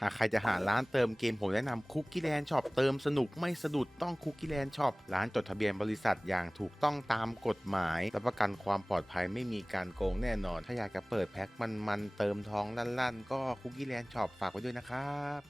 หากใครจะหาร้านเติมเกมผมแนะนำคุกกี้แลนช็อปเติมสนุกไม่สะดุดต้องคุกกี้แลนช็อปร้านจดทะเบียนบริษัทอย่างถูกต้องตามกฎหมายรับประกันความปลอดภัยไม่มีการโกงแน่นอน ถ้าอยากจะเปิดแพ็คมันๆเติมท้องลั่นๆ ก็คุกกี้แลนช็อปฝากไว้ด้วยนะครับ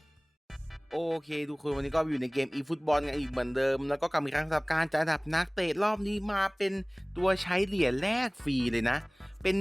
โอเคทุกคนวันนี้ก็อยู่ในเกม eFootball กันอีกเหมือนเดิม แล้วก็กลับมาอีกครั้งสำหรับการจัดอันดับนักเตะรอบนี้มาเป็นตัวใช้เหรียญแรกฟรีเลยนะ เป็น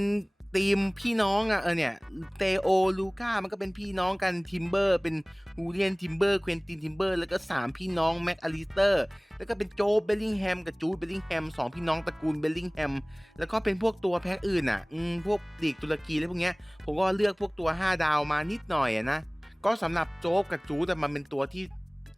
ทีมพี่น้องอะเออเนี่ยเตโอลูก้ามันก็เป็นพี่น้องกันทิมเบอร์เป็นฮูเลียนทิมเบอร์ เควินตินทิมเบอร์แล้วก็ 3 พี่น้องแม็กอลิสเตอร์แล้วก็เป็นโจเบลลิงแฮมกับจูดเบลลิงแฮมสองพี่น้องตระกูลเบลลิงแฮมแล้วก็เป็นพวกตัวแพ็คอื่นอะอืมพวกลีกตุรกีแล้วพวกเนี้ยผมก็เลือกพวกตัว 5 ดาวมานิดหน่อยอะนะก็สำหรับโจ๊กกับจูแต่มันเป็นตัวที่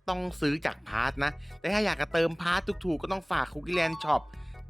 ต้องซื้อจากพาร์ทนะ แต่ถ้าอยากจะเติมพาร์ทถูกๆ ก็ต้องฝากคุกกี้แลนด์ช็อป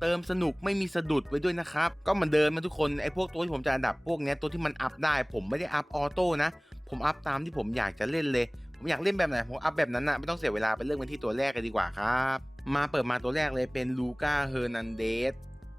เติมสนุกไม่มีสะดุดไว้ด้วยนะครับ ก็เหมือนเดิมมาทุกคนไอ้พวกตัวที่ผมจะอันดับพวกเนี้ยตัวที่มันอัพได้ ผมไม่ได้อัพออโต้นะ ผมอัพตามที่ผมอยากจะเล่นเลย ผมอยากเล่นแบบไหนผมอัพแบบนั้นนะไม่ต้องเสียเวลาไปเลือกกันที่ตัวแรกกันดีกว่าครับมาเปิดมาตัวแรกเลยเป็นลูก้าเฮอร์นันเดส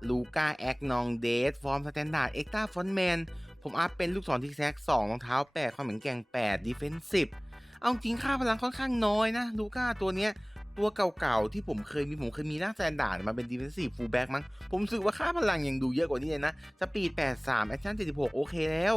ลูก้าแอกนองเดสฟอร์มสแตนดาร์ดเอ็กต้าฟอนแมนผมอัพเป็นลูกศรทิกแซก2รองเท้า 8 ความแข็งแกร่ง8 defensive เอาจริงค่าพลังค่อนข้างน้อยนะลูก้าตัวเนี้ย ตัวเก่าๆที่ผมเคยมีผมเคยมีหน้าแซนดาร์ดมาเป็น defensive fullback มั้ง ผมรู้สึกว่าค่าพลังยังดูเยอะกว่านี้เลยนะ สปีด 83 แอคชั่น 76 โอเคแล้ว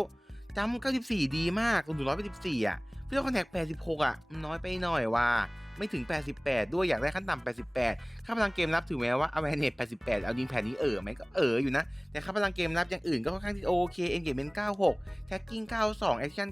จำ 94 ดีมากคุณดู184 อะฟิลคอนแทค86 อะ น้อยไปหน่อยว่า ไม่ถึง 88 ด้วยอยากได้ขั้นต่ำ88 ค่าพลังเกมรับถึงแม้ว่า awareness 88 เอายิงแผ่นนี้เออไหมก็เอออยู่นะ แต่ค่าพลังเกมรับอย่างอื่นก็ค่อนข้างที่โอเค engagement 96 tagging 92 action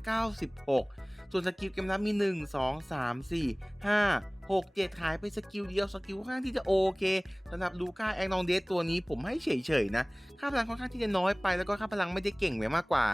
96 ส่วนสกิลเกมรับมี 1 2 3 4 5 6 7ขายไปสกิลเดียวสกิลค่อนข้างที่จะโอเคสำหรับลูก้าแองนองเดสตัวนี้ผมให้เฉยๆนะ ค่าพลังค่อนข้างที่จะน้อยไปแล้วก็ค่าพลังไม่ได้เก่งไปมากกว่า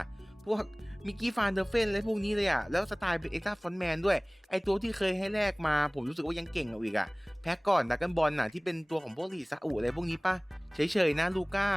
พวกมิกกี้ฟานเดอร์เฟนอะไรพวกนี้เลยอะแล้วสไตล์เป็นเอ็กซ์ตร้าฟอนแมนด้วย ไอตัวที่เคยให้แลกมาผมรู้สึกว่ายังเก่งกว่าอีกอะแพ็กก่อนดักกันบอลน่ะที่เป็นตัวของพวกลีซาอุอะไรพวกนี้ปะเฉยๆนะลูก้า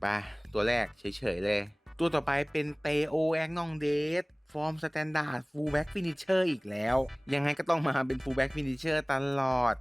ไปตัวแรกเฉยๆเลย ตัวต่อไปเป็นเตโอแองนองเดส ฟอร์มสแตนดาร์ดฟูลแบ็กฟินิชเชอร์อีกแล้ว ยังไงก็ต้องมาเป็นฟูลแบ็กฟินิชเชอร์ตลอด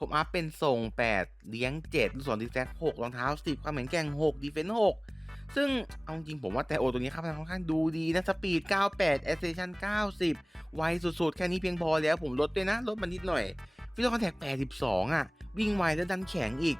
ผมอัพเป็นส่ง 8 เลี้ยง 7 ลูกศรดิแซก6รองเท้า 10 ความแข็งแกร่ง 6 ดีเฟนส์6ซึ่งเอาจริงผมว่าแต่โอตัวนี้ค่าพลังค่อนข้างดูดีนะ สปีด 98แอสเซชัน90 ไวสุดๆ แค่นี้เพียงพอแล้วผมลดด้วยนะ ลดมานิดหน่อยฟิโลคอนแทค82 อะ วิ่งไวแล้วดันแข็งอีก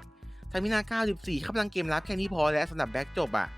ทามินา94ค่าพลังเกมรับแค่นี้พอแล้วสำหรับแบ็กจบอะ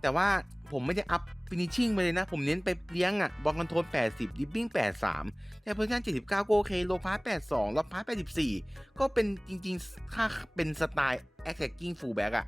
แต่ว่าผมไม่ได้อัพ ฟินิชชิ่งไปเลยนะ ผมเน้นไปเลี้ยงอะบอลคอนโทรล 80 ดิปปิ้ง 83 แต่โพซิชัน79 ก็โอเคโลพาร์82 ล็อกพาร์84 ก็เป็นจริงๆ ถ้าเป็นสไตล์ attacking fullback อะ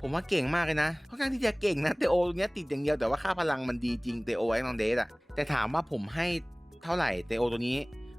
ผมว่าเก่งมากเลยนะค่อนข้างที่จะเก่งนะเตโอตรงเนี้ยติดอย่างเดียวแต่ว่าค่าพลังมันดีจริงเตโอแองนองเดสอะแต่ถามว่าผมให้เท่าไหร่เตโอตัวนี้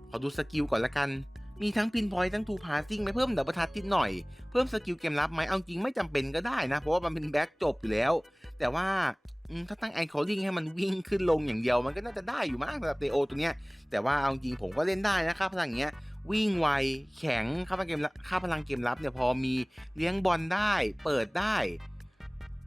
ขอดูสกิลก่อนละกันมีทั้งพินพอยต์ทั้งทูพาสซิ่งไปเพิ่มดับเบิลทัชนิดหน่อย เพิ่มสกิลเกมรับไหมเอาจริงไม่จำเป็นก็ได้นะ เพราะว่ามันเป็นแบ็กจบอยู่แล้ว แต่ว่า อืมถ้าตั้งไอคอลิงให้มันวิ่งขึ้นลงอย่างเดียว มันก็น่าจะได้อยู่มากสำหรับเตโอตัวเนี้ย แต่ว่าเอาจริงผมก็เล่นได้นะค่าพลังอย่างเงี้ย วิ่งไว แข็ง ค่าพลังเกมค่าพลังเกมรับเนี่ยพอมีเลี้ยงบอลได้ เปิดได้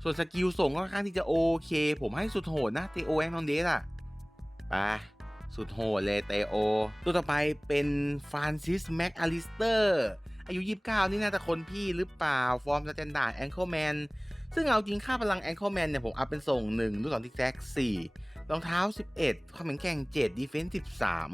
ส่วนสกิลส่งก็ค่อนข้างที่จะโอเค ผมให้สุดโหดนะเตโอแองนอนเดสอะไปสุดโหดเลยเตโอ ตัวต่อไปเป็นฟรานซิสแม็กอลิสเตอร์อายุ 29 นี่น่าจะคนพี่หรือเปล่า ฟอร์มสแตนดาร์ดแองเคิลแมน ซึ่งเอาจริงค่าพลังแองเคิลแมนเนี่ยผมอัพเป็นส่ง1ลูกศรทิกแซก4รองเท้า 11 ความแข็งแกร่ง 7 ดีเฟนส์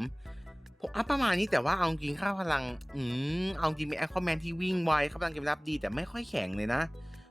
13 ผมอัพประมาณนี้แต่ว่าเอาจริงค่าพลัง อืมเอาจริงเป็นแองเคิลแมนที่วิ่งไวค่าพลังเกมรับดีแต่ไม่ค่อยแข็งเลยนะ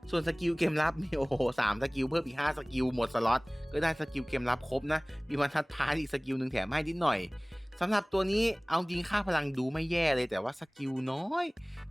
ส่วนสกิลเกมรับมีโอ้โหสามสกิลเพิ่มอีก5สกิลหมดสล็อตก็ได้สกิลเกมรับครบนะมีบรรทัดพาร์อีกสกิลหนึ่งแถมให้นิดหน่อย สำหรับตัวนี้เอาจริงค่าพลังดูไม่แย่เลยแต่ว่าสกิลน้อย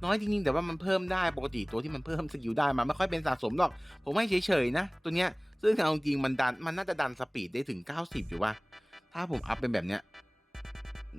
น้อยจริงๆ แต่ว่ามันเพิ่มได้ปกติตัวที่มันเพิ่มสกิลได้มันไม่ค่อยเป็นสะสมหรอก ผมให้เฉยๆนะ ตัวเนี้ยซึ่งเอาจริงมันดันมันน่าจะดันสปีดได้ถึง 90 อยู่ว่าถ้าผมอัพเป็นแบบเนี้ย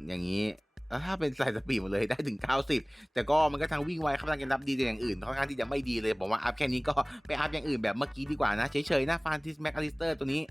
อย่างนี้แล้วถ้าเป็นใส่สปีดหมดเลยได้ถึง 90 แต่ก็มันก็ทั้งวิ่งไวค่าพลังกมรับดีแต่อย่างอื่นค่อนข้างที่จะไม่ดีเลยผมว่าอัพแค่นี้ก็ไปอัพอย่างอื่นแบบเมื่อกี้ดีกว่านะเฉยๆนะฟานติสแม็กอลิสเตอร์ตัวนี้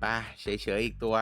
ไปเฉยๆอีกตัว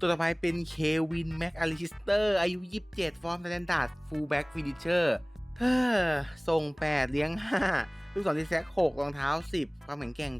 ตัวต่อไปเป็นเควินแม็กอลิสเตอร์อายุ 27 ฟอร์มสแตนดาร์ดฟูลแบ็กฟินิชเชอร์เฮ้อส่ง 8 เลี้ยง 5 ลูกศรที่แซก6รองเท้า 10 ความแข็งแกร่ง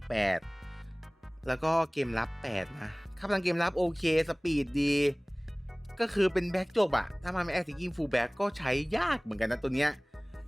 8 แล้วก็เกมรับ 8 นะค่าลังเกมรับโอเค สปีดดี ก็คือเป็นแบ็กจบอะถ้ามันไม่แอคทิกิ้งฟูลแบ็กก็ใช้ยากเหมือนกันนะตัวเนี้ย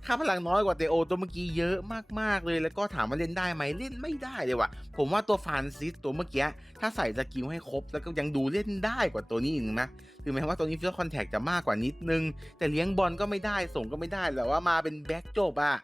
ค่าพลังน้อยกว่าเตโอตัวเมื่อกี้เยอะมากๆเลย แล้วก็ถามว่าเล่นได้ไหมเล่นไม่ได้เลยว่ะ ผมว่าตัวฟานซิสตัวเมื่อกี้ถ้าใส่สกิลให้ครบ แล้วก็ยังดูเล่นได้กว่าตัวนี้อีกนะถึงแม้ว่าตัวนี้ฟิลคอนแทคจะมากกว่านิดนึง แต่เลี้ยงบอลก็ไม่ได้ส่งก็ไม่ได้แต่ว่ามาเป็นแบ็กจบอะ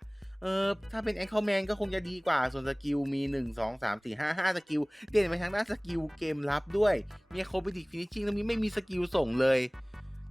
เออถ้าเป็นแองเคิลแมนก็คงจะดีกว่า ส่วนสกิลมี 1 2 3 4 5 5 สกิล เด่นไปทางด้านสกิลเกมรับด้วย มีโคบิติกฟินิชชิ่งแล้วมีไม่มีสกิลส่งเลย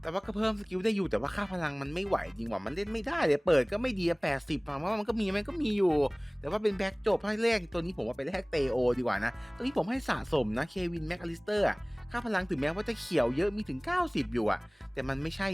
แต่ว่าก็เพิ่มสกิลได้อยู่แต่ว่าค่าพลังมันไม่ไหวจริงว่ามันเล่นไม่ได้เลยเปิดก็ไม่ดีแปดสิบถามว่ามันก็มีไหมก็มีอยู่ แต่ว่าเป็นแบ็กจบให้แรกตัวนี้ผมว่าไปแลกเตโอดีกว่านะ ตัวนี้ผมให้สะสมนะเควินแม็กอลิสเตอร์ค่าพลังถึงแม้ว่าจะเขียวเยอะมีถึง 90 อยู่อะแต่มันไม่ใช่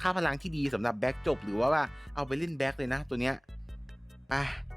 ค่าพลังที่ดีสำหรับแบ็กจบหรือว่าว่าเอาไปเล่นแบ็กเลยนะตัวเนี้ยไป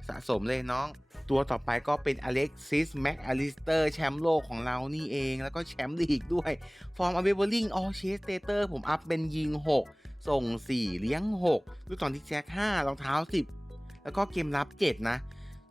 สะสมเลยน้อง ตัวต่อไปก็เป็นอเล็กซิสแม็กอลิสเตอร์แชมป์โลกของเรานี่เอง แล้วก็แชมป์ลีกด้วย ฟอร์มอเวเวอร์ลิงออเชสเตเตอร์ผมอัพเป็นยิง 6 ส่ง 4 เลี้ยง 6 ลูกศรทิกแซก5รองเท้า 10 แล้วก็เกมรับ 7 นะ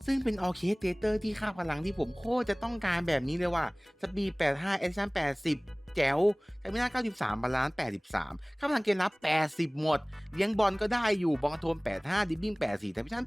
ซึ่งเป็นออเคสเตเตอร์ที่ค่าพลังที่ผมโคตรจะต้องการแบบนี้เลยว่าสปีด85เอชั่น80แจ๋วไทมิน่า93 บาลานซ์83ค่าพลังเกมรับ 80 หมด เลี้ยงบอลก็ได้อยู่ บอลโทน85 ดิบบิ้ง84ไทมิชั่น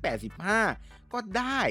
85 ก็ได้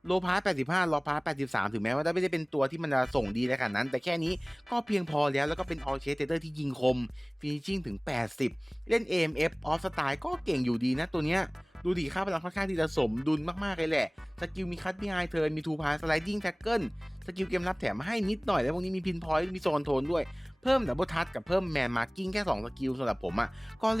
โลพาร์85โลพาร์83 ถึงแม้ว่าจะไม่ได้เป็นตัวที่มันจะส่งดีในขนาดนั้น แต่แค่นี้ก็เพียงพอแล้ว แล้วก็เป็นออเคสเตอร์ที่ยิงคมฟินิชชิ่งถึง 80 เล่น AMF ออฟสไตล์ก็เก่งอยู่ดีนะตัวเนี้ยดูดีค่าพลังค่อนข้างที่จะสมดุลมาก ๆ เลยแหละ สกิลมีคัตบีไฮเทิร์นมีทูพาสไลดิ้งแท็กเกิลสกิลเกมรับแถมมาให้นิดหน่อย แล้วพวกนี้มีพินพอยต์มีโซนโทนด้วย เพิ่มดับเบิลทัชกับเพิ่มแมนมาร์กิ้งแค่ 2 สกิลสำหรับผมอะ่ะ ก็เ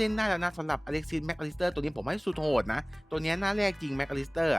ล่นได้แล้วนะสำหรับอเล็กซิสแม็กอลิสเตอร์ตัวนี้ผมให้สุดโหดนะ ตัวนี้หน้าแรกจริงแม็กอลิสเตอร์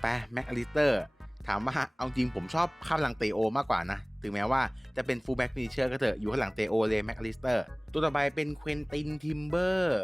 ไปแม็กอลิสเตอร์ถามว่าเอาจริงผมชอบข้ามหลังเตโอมากกว่านะ ถึงแม้ว่าจะเป็นฟูลแบ็กฟินิเชอร์ก็เถอะอยู่ข้างหลังเตโอเลยแม็กอลิสเตอร์ตัวต่อไปเป็นเควินตินทิมเบอร์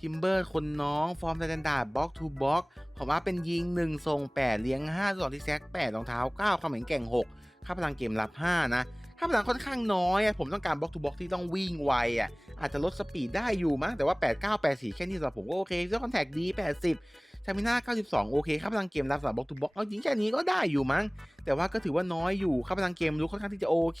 ทิมเบอร์คนน้องฟอร์มสแตนดาร์ดบล็อกทูบล็อกผมว่าเป็นยิง 1 ทรง 8 เลี้ยง5ส่วนที่แซก8รองเท้า 9 ความแข็งแกร่ง 6 ค่าพลังเกมรับ 5 นะค่าพลังค่อนข้างน้อย ผมต้องการบล็อกทูบล็อกที่ต้องวิ่งไวอะอาจจะลดสปีดได้อยู่มั้งแต่ว่า 8 9 8 4 แค่นี้สำหรับผมก็โอเคเจ้าคอนแทคดี 80 ชามิน่า92 โอเคค่าพลังเกมรับสำหรับบล็อกทูบล็อกเอาจริงแค่นี้ก็ได้อยู่มั้ง แต่ว่าก็ถือว่าน้อยอยู่ค่าพลังเกมรู้ค่อนข้างที่จะโอเ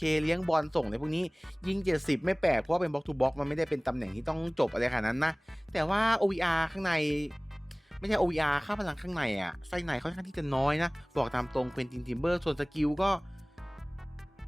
ค เลี้ยงบอลส่งในพวกนี้ยิง 70 ไม่แปลกเพราะว่าเป็นบล็อกทูบล็อกมันไม่ได้เป็นตำแหน่งที่ต้องจบอะไรขนาดนั้นนะ แต่ว่า OVR ข้างในไม่ใช่ OVR ค่าพลังข้างในอะไส้ในค่อนข้างที่จะน้อยนะ บอกตามตรงเป็นตินทิมเบอร์ส่วนสกิลก็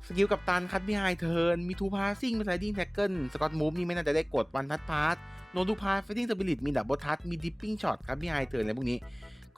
สกิลกับตันคัตบีไฮเทิร์นมีทูพาสซิ่งมีไลดิ้งแท็กเกิลสกอตมูฟนี่ไม่น่าจะได้กดวันทัดพาสโนดูพาฟิตติ้งสปิริตมีดับเบิลทัชมีดิปปิ้งช็อตคัตบีไฮเทิร์นอะไรพวกนี้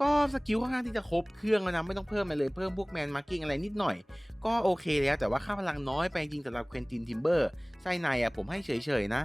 ก็สกิลค่อนข้างที่จะครบเครื่องแล้วนะไม่ต้องเพิ่มอะไรเลยเพิ่มพวกแมนมาร์กิ้งอะไรนิดหน่อย ก็โอเคแล้วแต่ว่าค่าพลังน้อยไปจริงสำหรับเควินตินทิมเบอร์ไส้ในอะผมให้เฉยๆนะ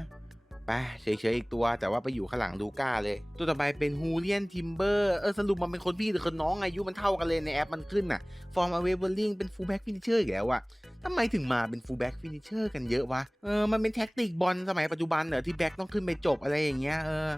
ไปเฉยๆอีกตัวแต่ว่าไปอยู่ข้างหลังดูก้าเลย ตัวต่อไปเป็นฮูเลียนทิมเบอร์เออสรุปมันเป็นคนพี่หรือคนน้องอายุมันเท่ากันเลยในแอปมันขึ้นน่ะฟอร์มอเวเวอร์ลิงเป็นฟูลแบ็กฟินิเชอร์อีกแล้วอะ ทำไมถึงมาเป็นฟูลแบ็กฟินิเชอร์กันเยอะวะ เออ มันเป็นแท็กติกบอลสมัยปัจจุบันเหรอที่แบ็กต้องขึ้นไปจบอะไรอย่างเงี้ย เออ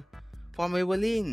ฟอร์มเวเวอร์ลิง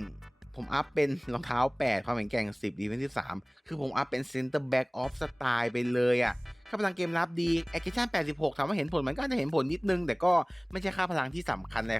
ผมอัพเป็นรองเท้า 8 ความแข็งแกร่ง 10 ดีเฟนซี3คือผมอัพเป็นเซนเตอร์แบ็กออฟสไตล์ไปเลยอะค่าพลังเกมรับดีแอคชั่น86 ถามว่าเห็นผลมันก็จะเห็นผลนิดนึง แต่ก็ไม่ใช่ค่าพลังที่สำคัญใน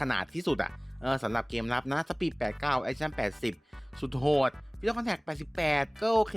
ขนาดที่สุดอะเออสำหรับเกมรับนะ สปีด 89 แอคชั่น80 สุดโหดฟิลคอนแทค88 ก็โอเค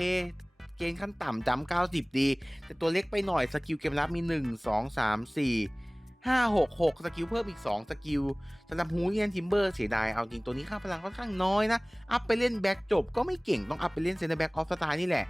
เกณฑ์ขั้นต่ำจำ90 ดี แต่ตัวเล็กไปหน่อยสกิลเกมรับมี 1 2 3 4 5 6 6 สกิลเพิ่มอีก 2 สกิลสำหรับฮูเลียนทิมเบอร์เสียดาย เอาจริงตัวนี้ค่าพลังค่อนข้างน้อยนะ อัพไปเล่นแบ็กจบก็ไม่เก่งต้องอัพไปเล่นเซนเตอร์แบ็กออฟสไตล์นี่แหละ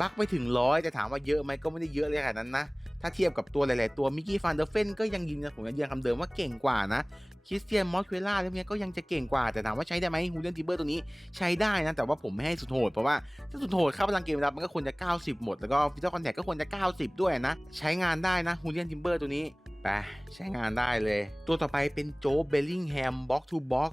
บักไปถึงร้อยแต่ถามว่าเยอะไหมก็ไม่ได้เยอะเลยขนาดนั้นนะ ถ้าเทียบกับตัวหลาย ๆ ตัวมิกกี้ฟันเดอร์เฟนก็ยังยิงนะผมยังยืนคำเดิมว่าเก่งกว่านะ คริสเตียนมอสเควล่าแล้วเนี้ยก็ยังจะเก่งกว่าแต่ถามว่าใช้ได้ไหมฮูเลียนทิมเบอร์ตัวนี้ใช้ได้นะ แต่ว่าผมไม่ให้สุดโหดเพราะว่าถ้าสุดโหดค่าพลังเกมรับมันก็ควรจะ 90 หมด แล้วก็ฟิสิกอลคอนแทคก็ควรจะ 90 ด้วยนะ ใช้งานได้นะฮูเลียนทิมเบอร์ตัวนี้ไปใช้งานได้เลย ตัวต่อไปเป็นโจเบลลิงแฮมบ็อกทูบ็อก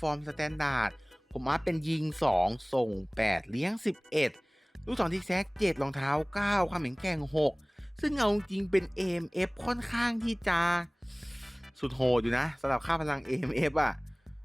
ฟอร์มสแตนดาร์ดผมอัพเป็นยิง 2 ส่ง 8 เลี้ยง 11 ลูกศรที่แซก7รองเท้า 9 ความแข็งแกร่ง 6 ซึ่งเอาจริงเป็น AMF ค่อนข้างที่จะ สุดโหดอยู่นะสำหรับค่าพลัง AMF อะ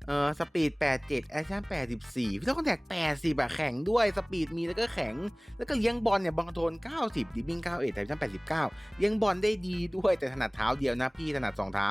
เออสปีด 87 แอคชั่น 84พิทคอนแทค80อะแข็งด้วย สปีดมีแล้วก็แข็ง แล้วก็เลี้ยงบอลเนี่ยบังโทน 90 ดิบิ้ง91แต่ชั่น89 เลี้ยงบอลได้ดีด้วยแต่ถนัดเท้าเดียวนะ พี่ถนัด 2 เท้า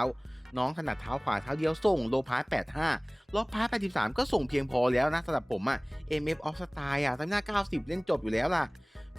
น้องถนัดเท้าขวาเท้าเดียวส่งโลพาร์85ลอพาร์83 ก็ส่งเพียงพอแล้วนะสำหรับผมอะ MF off style อะตำหน้า 90 เล่นจบอยู่แล้วล่ะ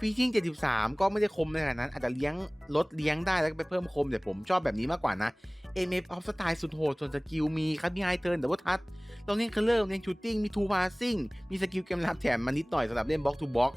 ฟีชิ่ง73 ก็ไม่ได้คมในขนาดนั้น อาจจะเลี้ยงลดเลี้ยงได้แล้วก็ไปเพิ่มคมแต่ผมชอบแบบนี้มากกว่านะ MF of Style สุดโหดส่วนสกิลมีคัดมีไฮเทิร์นแต่ว่าทัดเราเล่นคัลเลอร์เล่นชูตติ้งมีทูพาสซิ่งมีสกิลเกมรับแถมมานิดหน่อยสำหรับเล่นบล็อกทูบล็อก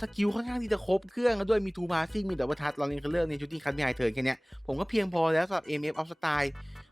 สกิลค่อนข้างที่จะครบเครื่องแล้วด้วยมีทูพาสซิ่งมีแต่ว่าทัดเราเล่นคัลเลอร์เล่นชูตติ้งคัดมีไฮเทิร์นแค่นี้ผมก็เพียงพอแล้วสำหรับ MF of Style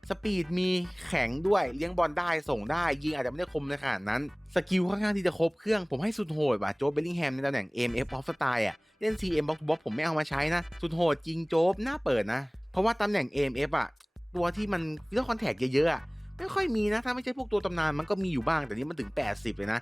สปีดมีแข็งด้วยเลี้ยงบอลได้ส่งได้ ยิงอาจจะไม่ได้คมในขนาดนั้น สกิลค่อนข้างที่จะครบเครื่องผมให้สุดโหดว่ะโจ๊บเบลลิงแฮมในตำแหน่ง MF of Style อะเล่น CM Box Box ผมไม่เอามาใช้นะ สุดโหดจริงโจ๊บน่าเปิดนะ เพราะว่าตำแหน่ง AMF อะตัวที่มันฟิลคอนแทคเยอะๆอะไม่ค่อยมีนะ ถ้าไม่ใช่พวกตัวตำนานมันก็มีอยู่บ้างแต่นี่มันถึง 80 เลยนะ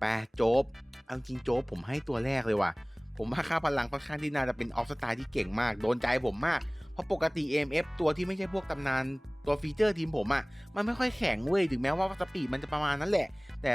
แปะโจ๊บเอาจริงโจ๊บผมให้ตัวแรกเลยว่ะ ผมว่าค่าพลังค่อนข้างที่น่าจะเป็นออฟสไตล์ที่เก่งมาก โดนใจผมมาก เพราะปกติ AMF ตัวที่ไม่ใช่พวกตำนานตัวฟีเจอร์ทีมผมอะ่ะ มันไม่ค่อยแข็งเว้ย ถึงแม้ว่าสปีดมันจะประมาณนั้นแหละ แต่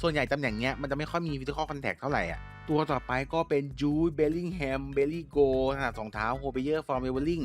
ส่วนใหญ่ตำแหน่งเนี้ยมันจะไม่ค่อยมีฟิสิคอลคอนแทคเท่าไหร่อะ ตัวต่อไปก็เป็นจูดเบลลิงแฮม เบลลี่โกขนาดสองเท้าโฮเบเยอร์ ฟอร์มเวลลิง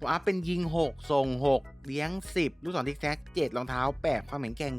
ผมอัพเป็นยิง 6 ส่ง 6 เลี้ยง 10 ลูกศรทิกแท็ก7รองเท้า 8 ความแข็งแกร่ง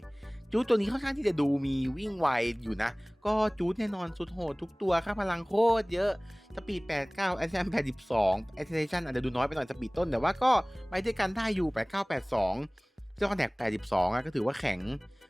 4 จูดตัวนี้ค่อนข้างที่จะดูมีวิ่งไวอยู่นะ ก็จูดแน่นอนสุดโหดทุกตัวค่าพลังโคตรเยอะ สปีด 89 แอสเซม82แอสเซชันอาจจะดูน้อยไปหน่อยสปีดต้น แต่ว่าก็ไปด้วยกันได้อยู่ 89 82เจ้าคอนแทค82อะก็ถือว่าแข็ง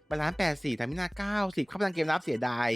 บาลานซ์84ทามินา90ค่าพลังเกมรับเสียดาย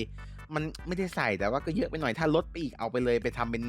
มันไม่ได้ใส่แต่ว่าก็เยอะไปหน่อยถ้าลดไปอีกเอาไปเลยไปทำเป็น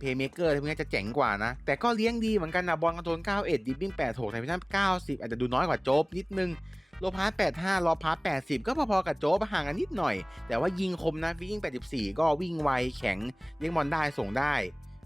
เพย์เมเกอร์พวกนี้จะเจ๋งกว่านะ แต่ก็เลี้ยงดีเหมือนกันนะบอลคอนโทรล91ดิบบิ้ง86ไทมิชัน90 อาจจะดูน้อยกว่าโจ๊บนิดนึงโลพาร์85 ลอพาร์80 ก็พอๆกับโจ๊บห่างกันนิดหน่อย แต่ว่ายิงคมนะวิ่ง 84 ก็วิ่งไวแข็งเลี้ยงบอลได้ส่งได้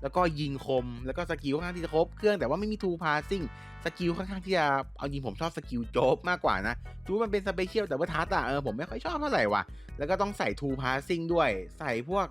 แล้วก็ยิงคมแล้วก็สกิลค่อนข้างที่จะครบเครื่องแต่ว่าไม่มีทูพาสซิ่งสกิลค่อนข้างที่จะเอายิงผมชอบสกิลโจ๊บมากกว่านะจูมันเป็นสเปเชียลแต่ว่าทัสอะเออผมไม่ค่อยชอบเท่าไหร่ว่ะแล้วก็ต้องใส่ทูพาสซิ่งด้วย ใส่พวก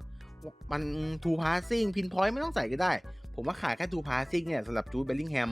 มันทูพาซิ่งพินพอยต์ไม่ต้องใส่ก็ได้ ผมว่าขายแค่ทูพาซิ่งเนี่ยสำหรับจูดเบลลิงแฮม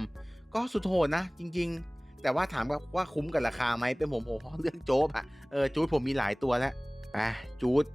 ก็สุดโหดนะจริง ๆ แต่ว่าถามว่าว่าคุ้มกับราคาไหมเป็นผมผมเพราะเรื่องโจ๊บอะเออจูดผมมีหลายตัวแล้วอะจูด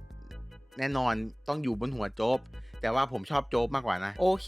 แน่นอนต้องอยู่บนหัวโจ๊บ แต่ว่าผมชอบโจ๊บมากกว่านะ โอเค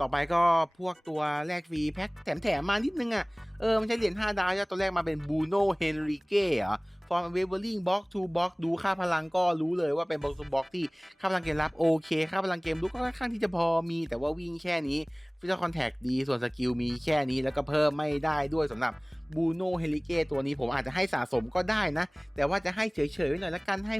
ต่อไปก็พวกตัวแรกฟรีแพ็คแถมๆมานิดนึงอะ่ะ เออ มันใช้เหรียญ5ดาวตัวแรกมาเป็นบูโน่เฮนริเก้เหรอฟอร์มเวเวอร์ลิงบล็อกทูบล็อกดูค่าพลังก็รู้เลยว่าเป็นบล็อกทูบล็อกที่ค่าพลังเกมรับโอเค ค่าพลังเกมลุกก็ค่อนข้างที่จะพอมี แต่ว่าวิ่งแค่นี้ฟิสิคอลคอนแทคดีส่วนสกิลมีแค่นี้แล้วก็เพิ่มไม่ได้ด้วยสำหรับ บูโน่เฮลิเกตัวนี้ผมอาจจะให้สะสมก็ได้นะ แต่ว่าจะให้เฉยๆไว้หน่อยละกันให้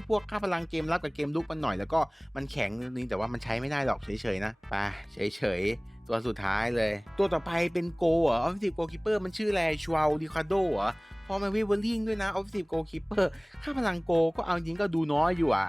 พวกค่าพลังเกมรับกับเกมลุกมันหน่อยแล้วก็มันแข็งนี้แต่ว่ามันใช้ไม่ได้หรอกเฉยๆนะไปเฉยๆตัวสุดท้ายเลย ตัวต่อไปเป็นโกเหรอออฟฟิศโกคิปเปอร์มันชื่ออะไรชวาลดิคาโดเหรอพอมาวิเวอร์ลิงด้วยนะออฟฟิศโกคิปเปอร์ค่าพลังโกก็เอาจริงก็ดูน้อยอยู่อะ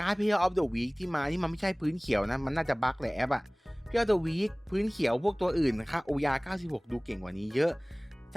การเพย์ออฟเดอะวีคที่มานี่มันไม่ใช่พื้นเขียวนะ มันน่าจะบั๊กแหละแอปอะเพย์ออฟเดอะวีคพื้นเขียวพวกตัวอื่นนะคะโอยา 96 ดูเก่งกว่านี้เยอะ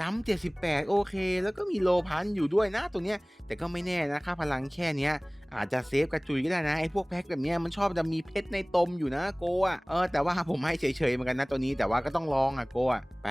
จำ78โอเค แล้วก็มีโลพันอยู่ด้วยนะตัวเนี้ย แต่ก็ไม่แน่นะค่าพลังแค่เนี้ย อาจจะเซฟกระจุยก็ได้นะไอ้พวกแพ็คแบบเนี้ยมันชอบจะมีเพชรในตมอยู่นะโกอะเออแต่ว่าผมให้เฉยๆเหมือนกันนะตัวนี้แต่ว่าก็ต้องลองอะโกอะไป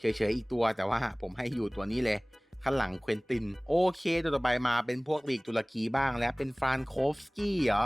เฉยๆอีกตัวแต่ว่าผมให้อยู่ตัวนี้เลยข้างหลังเควินติน โอเค ตัวต่อไปมาเป็นพวกลีกตุรกีบ้างแล้วเป็นฟรานโคฟสกี้เหรอ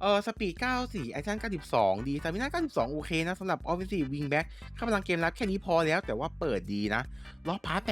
เออสปีด 94 แอคชั่น 92 ดีสามิน่า92 โอเคนะสำหรับออฟฟิศวิงแบ็กข้าพลังเกมรับแค่นี้พอแล้วแต่ว่าเปิดดีนะล็อกพาร์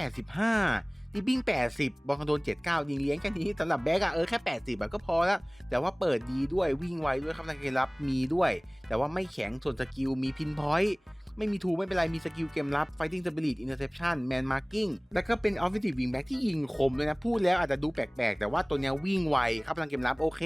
85ดิบิ้ง 80 บอลคอนโดน 79 ยิงเลี้ยงแค่นี้สำหรับแบ็กอะเออแค่ 80อะก็พอแล้ว แต่ว่าเปิดดีด้วยวิ่งไวด้วยข้าพลังเกมรับมีด้วย แต่ว่าไม่แข็งส่วนสกิลมีพินพอยต์ ไม่มีทูไม่เป็นไร มีสกิลเกมรับ fighting spirit interception man marking แล้วก็เป็น offensive wingback ที่ยิงคมเลยนะ พูดแล้วอาจจะดูแปลกๆ แต่ว่าตัวเนี้ยวิ่งไวครับพลังเกมรับโอเค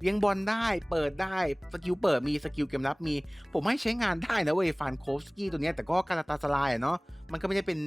เลี้ยงบอลได้เปิดได้สกิลเปิดมีสกิลเกมรับมี ผมให้ใช้งานได้นะเว้ยฟานโคฟสกี้ตัวเนี้ยแต่ก็การาตาสลายเนาะมันก็ไม่ได้เป็น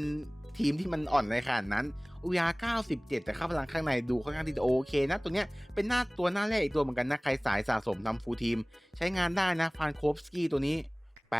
ทีมที่มันอ่อนในขนาดนั้นอุยา97 แต่ค่าพลังข้างในดูค่อนข้างที่จะโอเคนะ ตัวเนี้ยเป็นหน้าตัวหน้าแรกอีกตัวเหมือนกันนะ ใครสายสะสมทำฟูลทีม ใช้งานได้นะฟานโคฟสกี้ตัวนี้ไป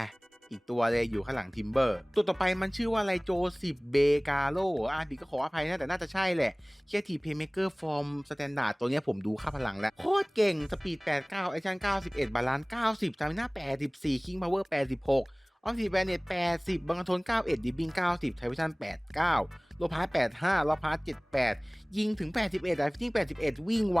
อีกตัวเลยอยู่ข้างหลังทิมเบอร์ตัวต่อไปมันชื่อว่าอะไรโจสิบเบกาโลอ่านผิดก็ขออภัยนะ แต่น่าจะใช่แหละเคียทีเพย์เมเกอร์ฟอร์มสแตนดาร์ดตัวนี้ผมดูค่าพลังแล้ว โคตรเก่ง สปีด 89แอชั่น 91 บาลานซ์90จามิน่า84 คิงพาวเวอร์ 86ออฟซีแบนเนต80 บังกะทน 91 ดิบบิ้ง90 ไทวิชั่น 89 โลพาร์85โลพาร์78 ยิงถึง 81ไดฟิ้ง81 วิ่งไว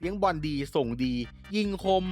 เลี้ยงบอลดี ส่งดี ยิงคม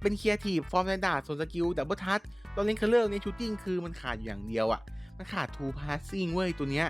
เป็นเคียร์ทีฟ ฟอร์มสแตนดาร์ดส่วนสกิลดับเบิลทัช ตอนเล่นเคอร์เลอร์ในชูตติ้งคือมันขาดอยู่อย่างเดียวอะ่ะ มันขาดทูพาสซิ่งเว้ยตัวเนี้ย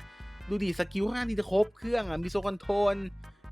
ดูดิสกิลข้างที่จะครบเครื่องอะ่ะ มีโซคอนโทรล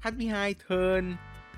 คัดมีไฮเทิร์น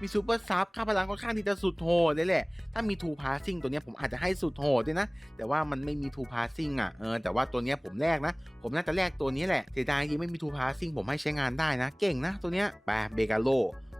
มีซูเปอร์ซับค่าพลังค่อนข้างที่จะสุดโหดเลยแหละ ถ้ามีทูพาสซิ่งตัวเนี้ยผมอาจจะให้สุดโหดด้วยนะ แต่ว่ามันไม่มีทูพาสซิ่งอะ เออ แต่ว่าตัวเนี้ยผมแลกนะ ผมน่าจะแลกตัวนี้แหละ เสียดายจริงไม่มีทูพาสซิ่งผมให้ใช้งานได้นะ เก่งนะตัวเนี้ยแปเบกาโล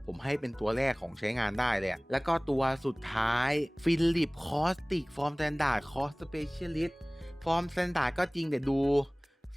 ผมให้เป็นตัวแรกของใช้งานได้เลย แล้วก็ตัวสุดท้ายฟิลิปคอสติกฟอร์มสแตนดาร์ดคอสสเปเชียลิสต์ฟอร์มสแตนดาร์ดก็จริงแต่ดู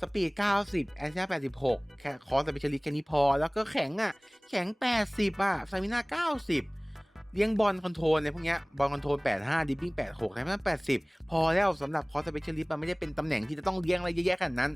สปีด 90 แอชชั่น86 แค่คอสเปเชียลิสต์แค่นี้พอ แล้วก็แข็งอะ แข็ง 80 อะไซมิน่า90 เลี้ยงบอลคอนโทรลในพวกเนี้ยบอลคอนโทรล85ดิปปิ้ง86ไซมิน่า80 พอแล้วสำหรับคอสเปเชียลิสต์มันไม่ได้เป็นตำแหน่งที่จะต้องเลี้ยงอะไรเยอะแยะขนาดนั้น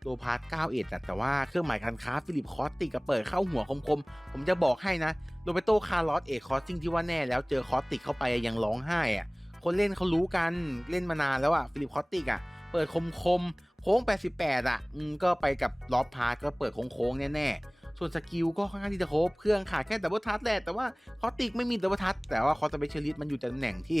ตัวพาร์ท91อะแต่ว่าเครื่องหมายการค้าฟิลิปคอสติกเปิดเข้าหัวคมๆ ผมจะบอกให้นะโรเบโตคาร์ลอสเอกคอสซิ่งที่ว่าแน่แล้วเจอคอสติกเข้าไปยังร้องไห้อะคนเล่นเขารู้กันเล่นมานานแล้วอะฟิลิปคอสติกอะเปิดคมๆโค้ง 88อะอก็ไปกับลอบพาร์ทก็เปิดโค้งๆแน่ๆ ส่วนสกิลก็ค่อนข้างที่จะครบ เครื่องขาดแค่ดับเบิลทัชแหละแต่ว่าคอสติกไม่มีดับเบิลทัชแต่ว่าคอสเปเชียลิสต์มันอยู่ตำแหน่งที่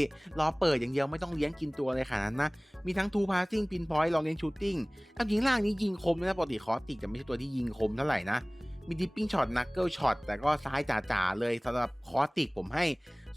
รอเปิดอย่างเดียวไม่ต้องเลี้ยงกินตัวเลยขนาดนั้นนะ มีทั้งทูพาสซิ่งพินพอยต์ลองเล่นชูตติ้งทำยิงล่างนี้ยิงคมนะปกติคอสติกจะไม่ใช่ตัวที่ยิงคมเท่าไหร่นะมีดิปปิ้งช็อตนักเกิลช็อตแต่ก็ซ้ายจ๋าๆเลยสำหรับคอสติกผมให้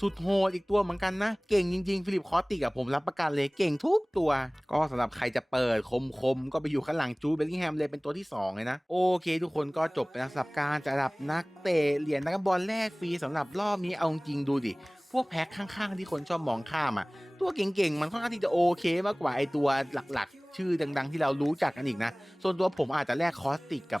สุดโหดอีกตัวเหมือนกันนะ เก่งจริงๆ ฟิลิปคอสติกอะผมรับประกันเลยเก่งทุกตัว ก็สำหรับใครจะเปิดคมๆก็ไปอยู่ข้างหลังจูเบลลิงแฮมเลยเป็นตัวที่2เลยนะ โอเค ทุกคนก็จบไปแล้วสำหรับการจัดอันดับนักเตะเหรียญนักบอลแรกฟรีสำหรับรอบนี้เอาจริงดูดิพวกแพ็คข้างๆที่คนชอบมองข้ามอะตัวเก่งๆ มันค่อนข้างที่จะโอเคมากกว่าไอตัวหลักๆ ชื่อดังๆ ที่เรารู้จักกันอีกนะ ส่วนตัวผมอาจจะแลกคอสติกกับ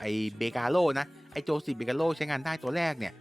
ไอเบกาโลนะ ไอโจสิเบกาโลใช้งานได้ตัวแรกเนี่ย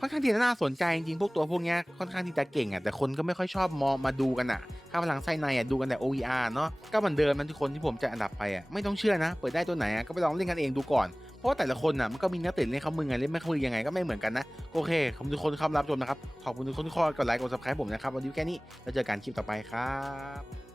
ค่อนข้างที่จะน่าสนใจจริงๆพวกตัวพวกนี้ค่อนข้างที่จะเก่งอะแต่คนก็ไม่ค่อยชอบมองมาดูกันอะข้าพลังไส้ในอะดูกันแต่ OER เนาะก็เหมือนเดิมมันทุกคนที่ผมจะอันดับไปอะไม่ต้องเชื่อนะ เปิดได้ตัวไหนอะก็ไปลองเล่นกันเองดูก่อนเพราะว่าแต่ละคนอะมันก็มีนักเตะเล่นเขามือไงเล่นไม่เขามือยังไงก็ไม่เหมือนกันนะโอเคขอบคุณทุกคนที่เข้ามารับชมนะครับขอบคุณทุกคนที่คอยกดไลค์กด subscribe ผมนะครับวันนี้แค่นี้แล้วเจอกันคลิปต่อไปครับ